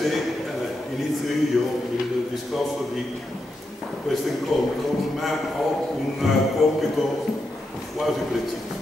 se eh, inizio io il discorso di questo incontro, ma ho un compito quasi preciso.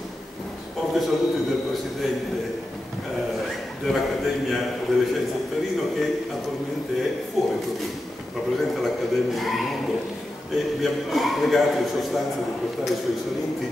Porto i saluti del Presidente eh, dell'Accademia delle Scienze di Torino che attualmente è fuori Torino, rappresenta l'Accademia del mondo e vi ha pregato in sostanza di portare i suoi saluti,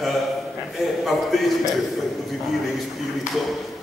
eh, è partecipe per così dire in spirito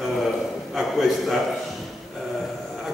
eh, a, questa, eh,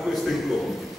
questo incontro.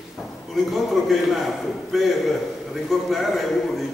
Un incontro che è nato per ricordare uno dei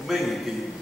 momenti,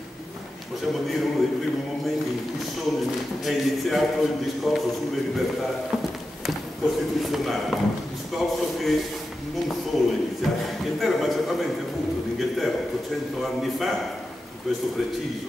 possiamo dire uno dei primi momenti in cui sono, è iniziato il discorso sulle libertà costituzionali, discorso che non solo è iniziato in Inghilterra, ma certamente avuto in Inghilterra 800 anni fa, in questo preciso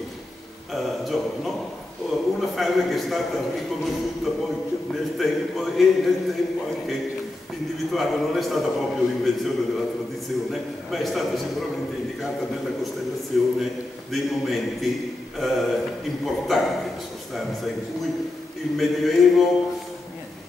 uh, giorno, una fase che è stata riconosciuta poi nel tempo e nel tempo anche individuata, non è stata proprio l'invenzione della tradizione, ma è stata sicuramente indicata nella costellazione dei momenti eh, importanti in sostanza, in cui il Medioevo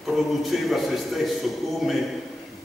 produceva se stesso come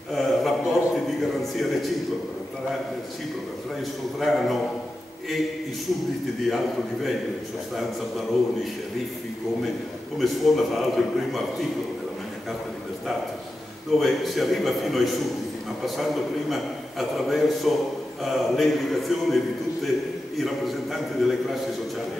eh, rapporti di garanzia reciproca tra, reciproca tra il sovrano e i sudditi di alto livello, in sostanza baroni, sceriffi, come, come suona tra l'altro il primo articolo della Magna Carta Libertatis, dove si arriva fino ai sudditi, ma passando prima attraverso uh, le indicazioni di tutti i rappresentanti delle classi sociali.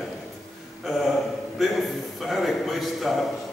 Uh, per fare questa,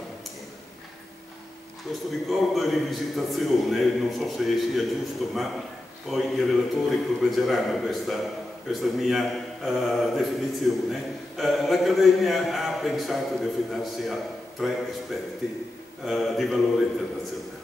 questo ricordo e rivisitazione, non so se sia giusto, ma poi i relatori correggeranno questa questa mia uh, definizione, uh, l'Accademia ha pensato di affidarsi a tre esperti uh, di valore internazionale.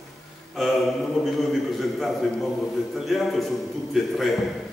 Non ho bisogno di presentarli in modo dettagliato, sono tutti e tre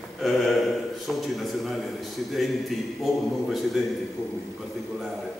soci nazionali residenti o non residenti, come in particolare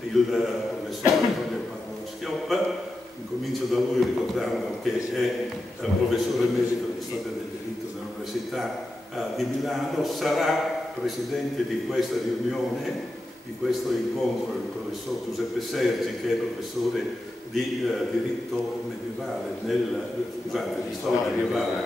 il professore Antonio Paolo Schioppa. Incomincio da lui ricordando che è professore medico di storia del diritto dell'Università di Milano, sarà presidente di questa riunione, di questo incontro, il professor Giuseppe Sergi, che è professore di uh, diritto medievale, nel, scusate, di storia medievale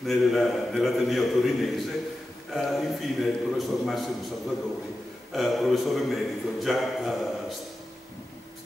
nel, nell'Ateneo torinese, uh, infine il professor Massimo Salvadori, professore medico, già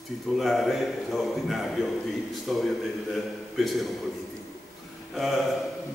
titolare, già ordinario di storia del pensiero politico.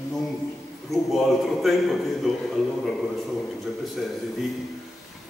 non rubo altro tempo, chiedo allora al professor Giuseppe Sergi di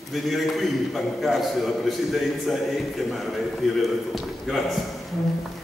venire qui, impancarsi alla presidenza e chiamare i relatori. Grazie.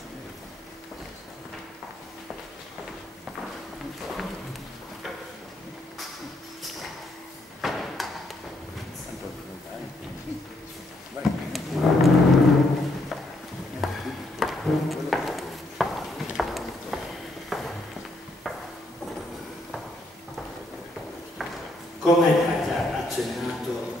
come ha già accennato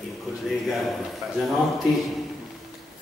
il collega Gianotti,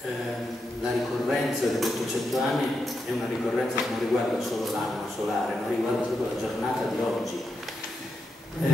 ehm, la ricorrenza degli 800 anni è una ricorrenza che non riguarda solo l'anno solare, ma riguarda solo la giornata di oggi. Eh,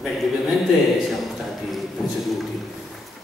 beh, ovviamente siamo stati preceduti,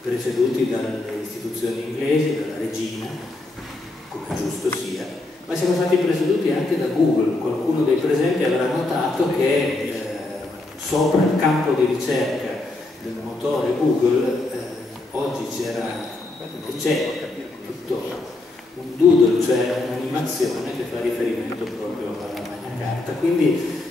preceduti dalle istituzioni inglesi, dalla regina, come giusto sia, ma siamo stati preceduti anche da Google. Qualcuno dei presenti avrà notato che eh,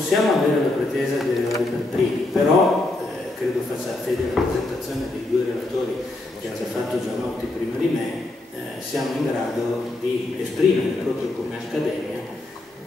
possiamo avere la pretesa di arrivare per primi, però eh, credo faccia fede la presentazione dei due relatori che ha già fatto Gianotti prima di me, eh, siamo in grado di esprimere proprio come Accademia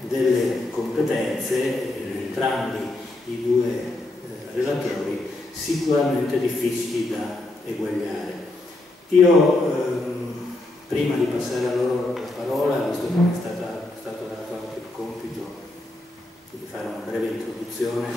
delle competenze, eh, entrambi i due eh, relatori, sicuramente difficili da eguagliare. Io, ehm, prima di passare a loro la parola, visto che mi è stata, stato dato anche il compito di fare una breve introduzione,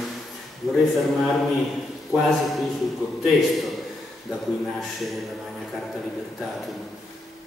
vorrei fermarmi quasi più sul contesto da cui nasce la Magna Carta Libertatum,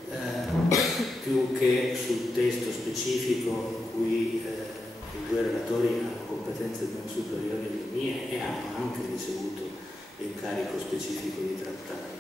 eh, più che sul testo specifico in cui eh, i due relatori hanno competenze ben superiori alle neanche ricevuto l'incarico specifico di trattare.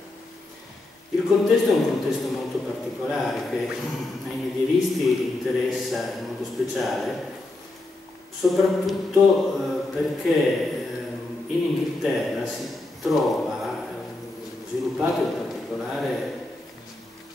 Il contesto è un contesto molto particolare che ai medievisti interessa in modo speciale, soprattutto eh, perché eh, in Inghilterra si trova eh, sviluppato in particolare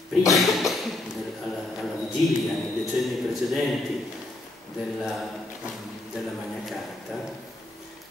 prima, alla, alla, vigilia, nei decenni precedenti della, della Magna Carta,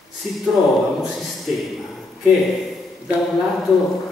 si trova un sistema che da un lato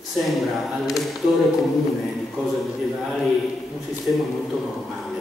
sembra al lettore comune di cose medievali un sistema molto normale,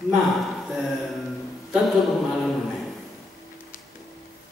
ma ehm, tanto normale non è.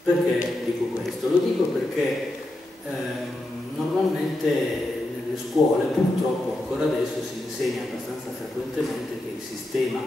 Perché dico questo? Lo dico perché ehm, normalmente nelle scuole, purtroppo ancora adesso, si insegna abbastanza frequentemente che il sistema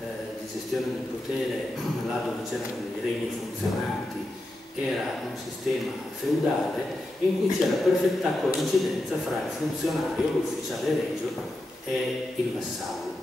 eh, di gestione del potere, là dove c'erano dei regni funzionanti, era un sistema feudale in cui c'era perfetta coincidenza fra il funzionario, l'ufficiale regio e il vassallo.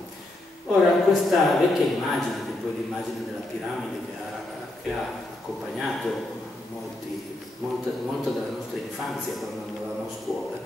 Ora, questa vecchia immagine, che poi l'immagine della piramide che ha, che ha accompagnato molti, molta, molta della nostra infanzia quando andavamo a scuola,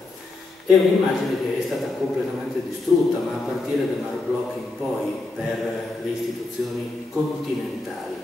è un'immagine che è stata completamente distrutta, ma a partire da Mark in poi per le istituzioni continentali.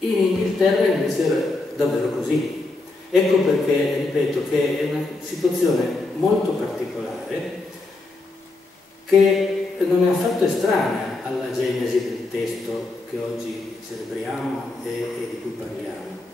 In Inghilterra invece era davvero così. Ecco perché, ripeto, che è una situazione molto particolare che non è affatto estranea alla genesi del testo che oggi celebriamo e, e di cui parliamo.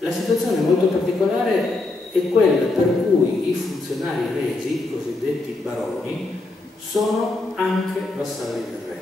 La situazione molto particolare è quella per cui i funzionari regi, i cosiddetti baroni, sono anche vassalli del re.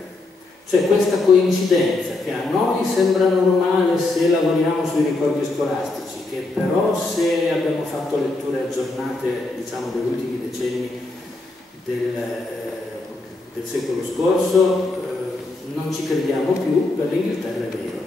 Cioè questa coincidenza che a noi sembra normale se lavoriamo sui ricordi scolastici, che però se abbiamo fatto letture aggiornate diciamo degli ultimi decenni del, eh, del secolo scorso eh, non ci crediamo più, per l'Inghilterra è vero.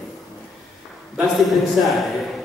Basti pensare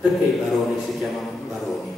perché i baroni si chiamano baroni.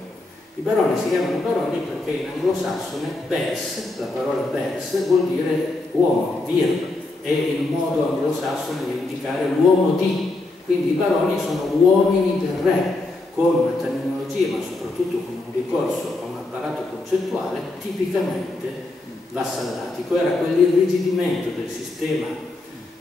I baroni si chiamano baroni perché in anglosassone bers, la parola bers vuol dire uomo, vir, è il modo anglosassone di indicare l'uomo di, quindi i baroni sono uomini del re, con una terminologia ma soprattutto con un ricorso a un apparato concettuale tipicamente vassallatico. Era quell'irrigidimento del sistema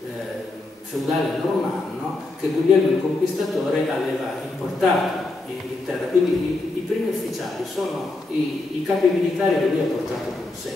eh, feudale normanno che Guglielmo il Conquistatore aveva importato in Inghilterra. Quindi primi ufficiali sono i, i capi militari che lui ha portato con sé,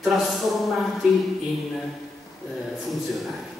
trasformati in eh, funzionari.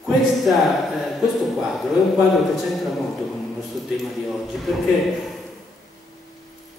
Questa, eh, questo quadro è un quadro che c'entra molto con il nostro tema di oggi perché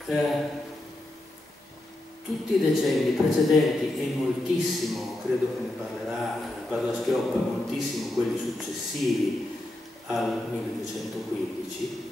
eh, tutti i decenni precedenti e moltissimo, credo che ne parlerà Padova Schioppa, moltissimo quelli successivi al 1215,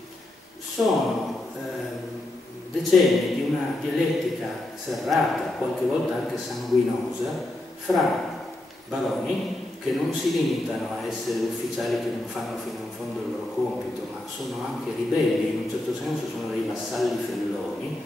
sono eh, decenni di una dialettica serrata, qualche volta anche sanguinosa, fra baroni che non si limitano a essere ufficiali che non fanno fino in fondo il loro compito, ma sono anche ribelli, in un certo senso sono dei vassalli felloni,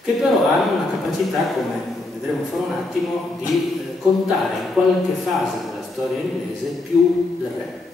che però hanno una capacità, come vedremo fra un attimo, di eh, contare in qualche fase della storia inglese più del re.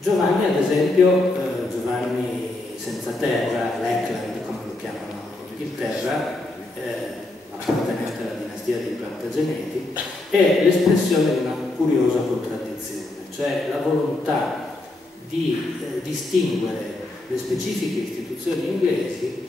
Giovanni, ad esempio, eh, Giovanni senza terra, Lackland, come lo chiamano in Inghilterra, eh, appartenente alla dinastia dei Plantageneti, è l'espressione di una curiosa contraddizione, cioè la volontà di eh, distinguere le specifiche istituzioni inglesi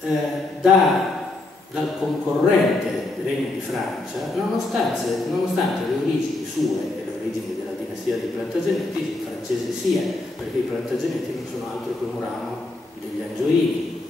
eh, da, dal concorrente regno di Francia, nonostante, nonostante le origini sue origini della dinastia dei Plantageneti francese sia, perché i Plantageneti non sono altro che un ramo degli Angioini,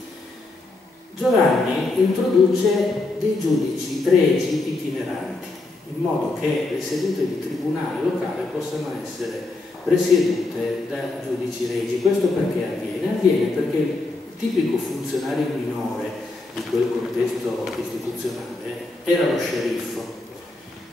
Giovanni introduce dei giudici regi itineranti, in modo che le sedute di tribunale locale possano essere presiedute da giudici regi. Questo perché avviene? Avviene perché il tipico funzionario minore di quel contesto istituzionale era lo sceriffo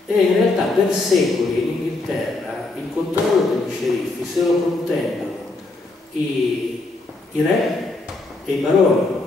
e in realtà per secoli Inghilterra il controllo degli sceriffi se lo contendono i, i re e i baroni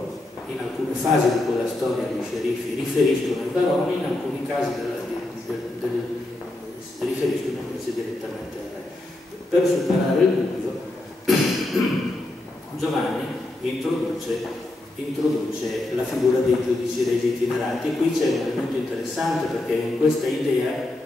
in alcune fasi di quella storia gli sceriffi riferiscono ai baroni, in alcuni casi della, del, del, riferiscono invece direttamente al re. per superare il buio, Giovanni introduce, introduce, la figura dei giudici regi itineranti e qui c'è un elemento interessante perché in questa idea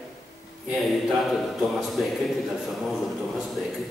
è aiutato da Thomas Becket, dal famoso Thomas Becket,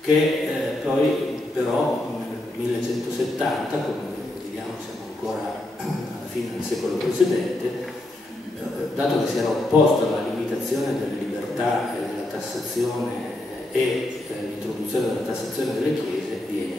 che eh, poi però nel 1170, come vediamo siamo ancora alla fine del secolo precedente, eh, dato che si era opposto alla limitazione delle libertà e della tassazione e eh, l'introduzione della tassazione delle chiese viene,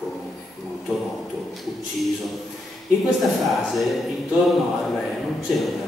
come molto noto, ucciso. In questa fase, intorno al re, non c'è un vero Parlamento ancora,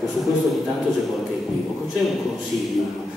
ecco, su questo ogni tanto c'è qualche equivoco, c'è un consilium,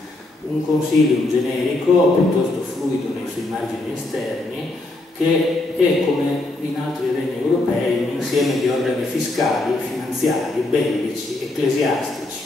un consilium generico, piuttosto fluido nei suoi margini esterni, che è come in altri regni europei un insieme di organi fiscali, finanziari, bellici, ecclesiastici.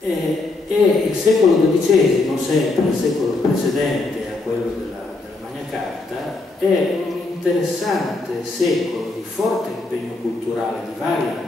E, e il secolo XII, sempre il secolo precedente a quello della, della Magna Carta, è un interessante secolo di forte impegno culturale di vari ambienti inglesi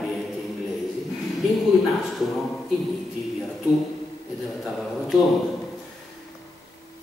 in cui nascono i miti di Artù e della Tavola Rotonda,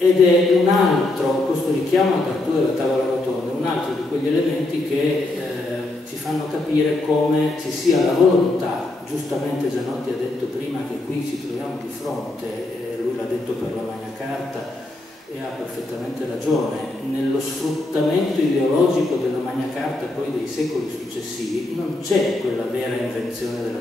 ed è un altro, questo richiamo all'apertura della tavola rotonda, un altro di quegli elementi che eh, ci fanno capire come ci sia la volontà, giustamente Gianotti ha detto prima che qui ci troviamo di fronte, eh, lui l'ha detto per la Magna Carta e ha perfettamente ragione, nello sfruttamento ideologico della Magna Carta poi dei secoli successivi non c'è quella vera invenzione della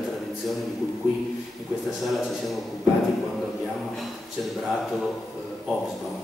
tradizione di cui qui in questa sala ci siamo occupati quando abbiamo celebrato Hobsbawm.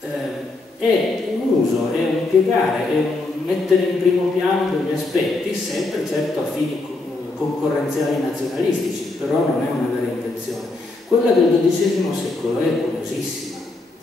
Eh, è un uso, è un piegare, è un mettere in primo piano degli aspetti, sempre certo a fini concorrenziali nazionalistici, però non è una vera invenzione. Quella del XII secolo è curiosissima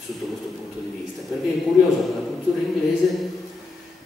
sotto questo punto di vista, perché è curioso che la cultura inglese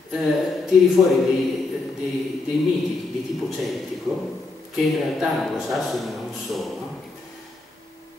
eh, tiri fuori dei, dei, dei, miti di tipo celtico, che in realtà anglosassoni non sono,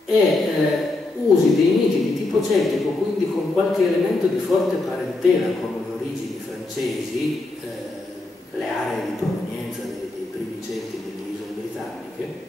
e eh, usi dei miti di tipo celtico, quindi con qualche elemento di forte parentela con le origini francesi, eh, le aree di provenienza dei, dei primi celti delle isole britanniche,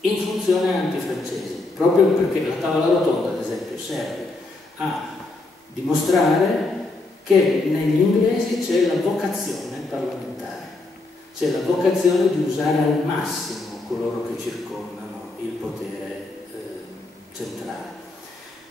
in funzione antifrancese, proprio perché la tavola rotonda, ad esempio, serve a dimostrare che negli inglesi c'è la vocazione parlamentare, c'è la vocazione di usare al massimo coloro che circondano il potere centrale.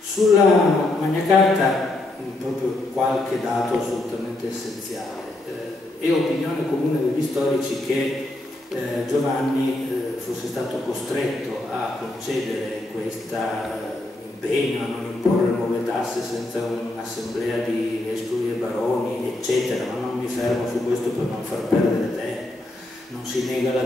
Sulla Magna Carta, proprio qualche dato assolutamente essenziale. Eh, è opinione comune degli storici che eh, Giovanni eh, fosse stato costretto a concedere questo eh, impegno a non imporre nuove tasse senza un'assemblea di vescovi e baroni, eccetera, ma non mi fermo su questo per non far perdere tempo. Non si nega la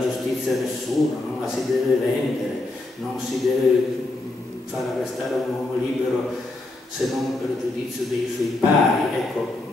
giustizia a nessuno, non la si deve vendere, non si deve far arrestare un uomo libero se non per giudizio dei suoi pari. Ecco, mm,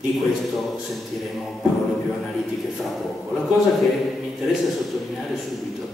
di questo sentiremo parole più analitiche fra poco. La cosa che mi interessa sottolineare subito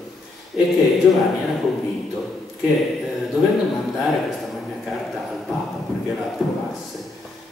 è che Giovanni era convinto che eh, dovendo mandare questa Magna Carta al Papa perché la approvasse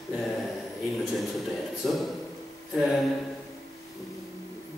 eh, Innocenzo III, eh,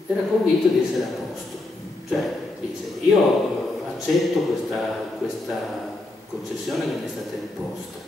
era convinto di essere a posto. Cioè, dice, io accetto questa, questa concessione che mi è stata imposta.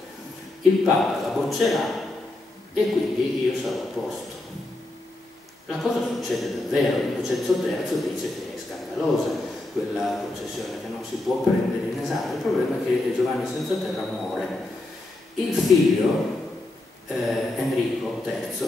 Il Papa la boccerà e quindi io sarò a posto. La cosa succede davvero, Innocenzo III dice che è scandalosa quella concessione, che non si può prendere in esame. Il problema è che Giovanni senza terra muore. Il figlio, eh, Enrico III,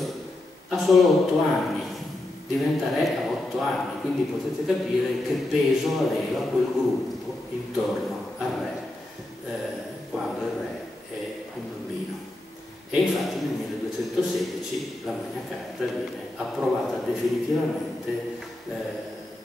ha solo otto anni diventa re a otto anni, quindi potete capire che peso aveva quel gruppo intorno al re eh, quando il re è un bambino. E infatti nel 1216 la Magna Carta viene approvata definitivamente eh,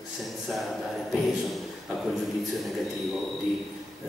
senza dare peso a quel giudizio negativo di, eh,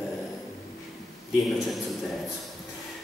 di Innocenzo III.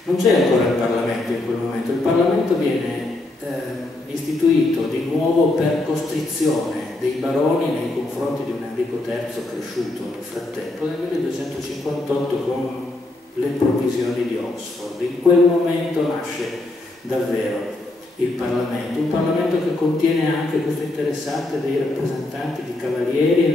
Non c'è ancora il Parlamento in quel momento, il Parlamento viene eh, istituito di nuovo per costrizione dei baroni nei confronti di un Enrico III cresciuto nel frattempo nel 1258 con le provvisioni di Oxford. In quel momento nasce davvero il Parlamento, un Parlamento che contiene anche questo interessante dei rappresentanti di cavalieri e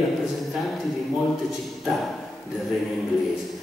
rappresentanti di molte città del regno inglese.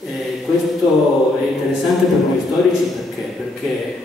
Eh, questo è interessante per noi storici perché? Perché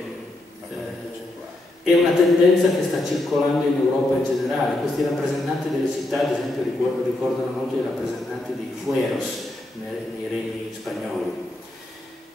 è una tendenza che sta circolando in Europa in generale. Questi rappresentanti delle città, ad esempio, ricordano molto i rappresentanti di Fueros nei, nei regni spagnoli.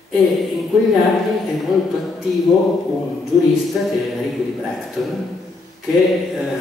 E in quegli anni è molto attivo un giurista che è Enrico di Bracton, che eh,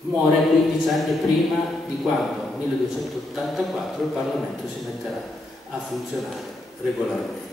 muore 15 anni prima di quando, nel 1284, il Parlamento si metterà a funzionare regolarmente.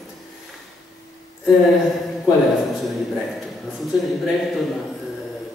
Eh, qual è la funzione di Bracton? La funzione di Bracton, eh,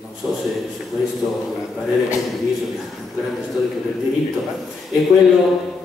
non so se su questo il parere condiviso di un grande storico del diritto, è quello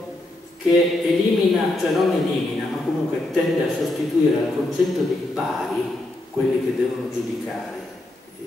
che elimina, cioè non elimina, ma comunque tende a sostituire al concetto dei pari quelli che devono giudicare,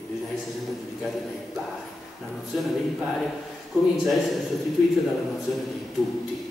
bisogna essere sempre giudicati dai pari, la nozione dei pari comincia a essere sostituita dalla nozione di tutti.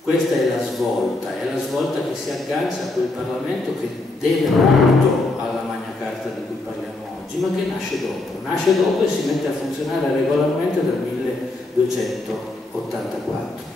Questa è la svolta, è la svolta che si aggancia a quel Parlamento che deve molto alla Magna Carta di cui parliamo oggi, ma che nasce dopo. Nasce dopo e si mette a funzionare regolarmente dal 1284.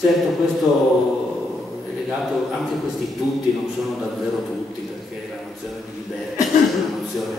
Certo questo è legato, anche questi tutti non sono davvero tutti, perché la nozione di libertà è una nozione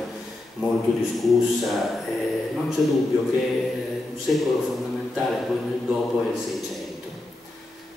molto discussa, eh, non c'è dubbio che eh, un secolo fondamentale poi nel dopo è il Seicento.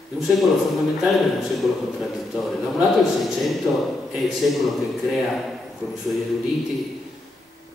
È un secolo fondamentale ma è un secolo contraddittorio. Da un lato il Seicento è il secolo che crea con i suoi eruditi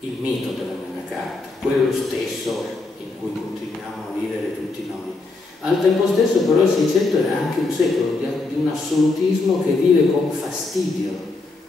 il mito della Magna Carta, quello stesso in cui continuiamo a vivere tutti noi al tempo stesso però il Seicento è anche un secolo di, un assolutismo che vive con fastidio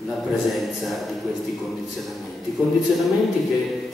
la presenza di questi condizionamenti, condizionamenti che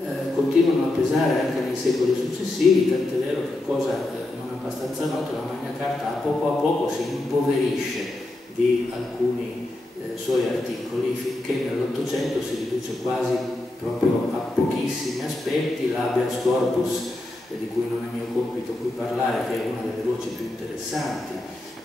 eh, continuano a pesare anche nei secoli successivi, tant'è vero che cosa eh, non abbastanza nota, la Magna Carta a poco a poco si impoverisce di alcuni eh, suoi articoli finché nell'Ottocento si riduce quasi proprio a pochissimi aspetti, l'habeas corpus e di cui non è mio compito qui parlare, che è una delle voci più interessanti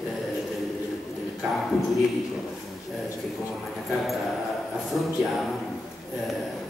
eh, del, del, campo giuridico eh, che con la Magna Carta affrontiamo, eh,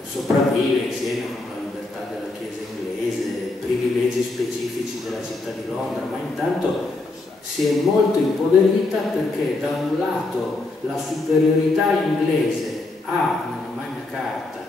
sopravvive insieme con la libertà della Chiesa inglese, privilegi specifici della città di Londra, ma intanto si è molto impoverita perché da un lato la superiorità inglese ha nella Magna Carta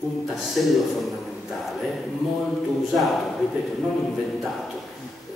un tassello fondamentale fondamentale, molto usato, ripeto, non inventato,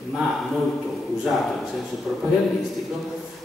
ma molto usato in senso propagandistico,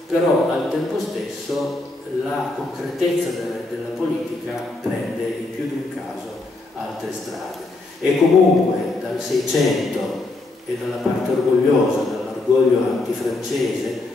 però al tempo stesso la concretezza della, della politica prende in più di un caso altre strade. E comunque dal 600 e dalla parte orgogliosa, dall'orgoglio antifrancese,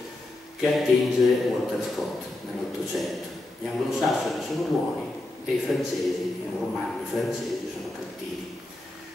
che attinge Walter Scott nell'Ottocento. Gli anglosassoni sono buoni e i francesi, i normanni francesi,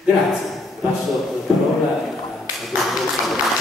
Grazie, passo la parola a, a